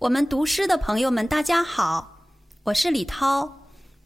我们读诗的朋友们，大家好，我是李涛，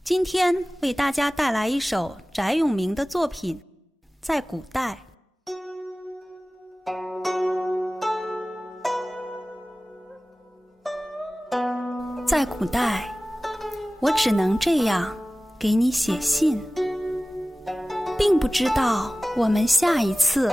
今天为大家带来一首翟永明的作品《在古代》。在古代，我只能这样给你写信，并不知道我们下一次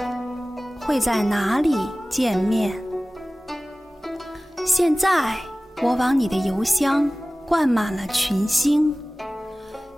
会在哪里见面。现在，我往你的邮箱灌满了群星，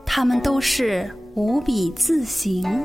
它们都是无比自行，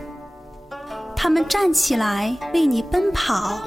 它们站起来为你奔跑，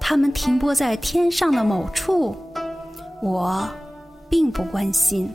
它们停泊在天上的某处，我并不关心。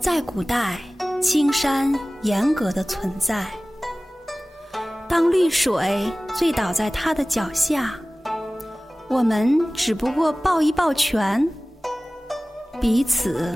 在古代，青山严格的存在，当绿水醉倒在他的脚下。我们只不过抱一抱拳，彼此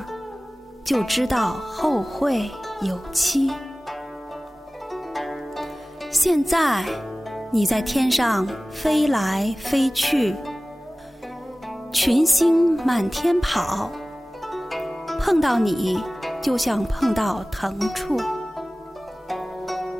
就知道后会有期。现在你在天上飞来飞去，群星满天跑，碰到你就像碰到疼处。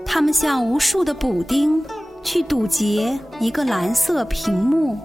它们像无数的补丁，去堵截一个蓝色屏幕。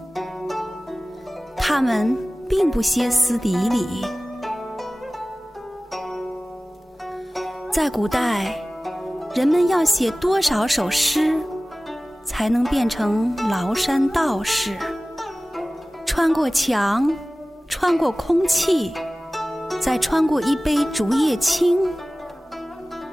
他们并不歇斯底里。在古代，人们要写多少首诗，才能变成崂山道士？穿过墙，穿过空气，再穿过一杯竹叶青，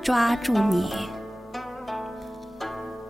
抓住你。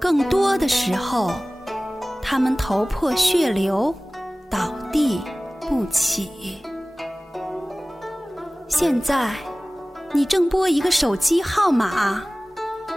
更多的时候，他们头破血流。倒地不起。现在，你正拨一个手机号码，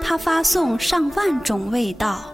它发送上万种味道，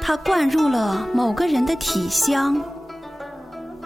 它灌入了某个人的体香。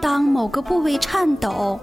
当某个部位颤抖，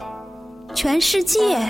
全世界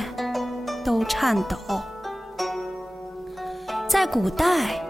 都颤抖。在古代，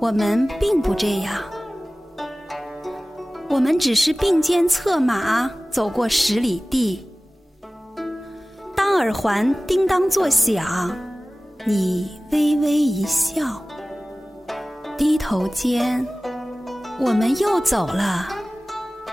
我们并不这样。我们只是并肩策马走过十里地，当耳环叮当作响，你微微一笑，低头间，我们又走了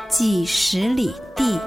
几十里地。